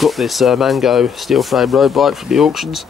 got this uh, Mango steel frame road bike from the auctions.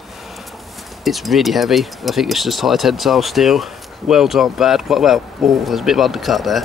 It's really heavy. I think it's just high tensile steel. Welds aren't bad. Quite well. Oh, there's a bit of undercut there.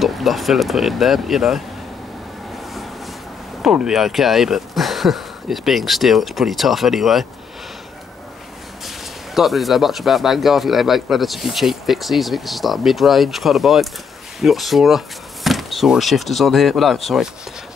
Not enough filler put in there, but, you know. Probably be okay, but it's being steel. It's pretty tough anyway. Don't really know much about Mango. I think they make relatively cheap fixies. I think this is like a mid-range kind of bike. You got Sora, Sora shifters on here. Well, no, sorry,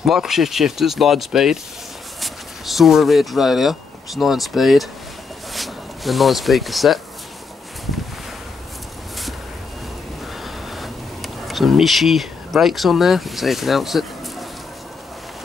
microshift shifters, nine speed. Sora rear derailleur, it's nine speed. The nine speed cassette. Some Miche brakes on there. See how you pronounce it.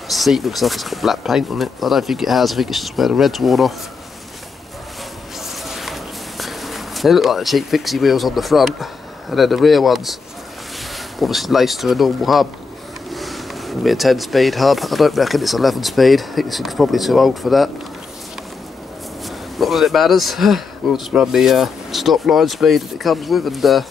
Seat looks like it's got black paint on it. I don't think it has. I think it's just where the red's worn off. They look like the cheap fixie wheels on the front, and then the rear ones obviously laced to a normal hub. It'll be a 10 speed hub. I don't reckon it's 11 speed. I think this thing's probably too old for that. Not that it matters. We'll just run the uh, stock line speed that it comes with, and uh,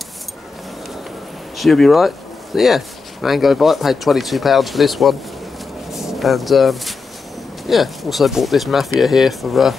she'll be right. So yeah, Mango bike. Paid 22 pounds for this one, and um, yeah, also bought this Mafia here for. Uh,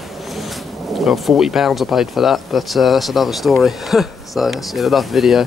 well, forty pounds I paid for that, but uh, that's another story. so that's in another video.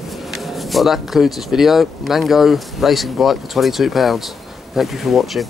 But that concludes this video. Mango racing bike for twenty-two pounds. Thank you for watching.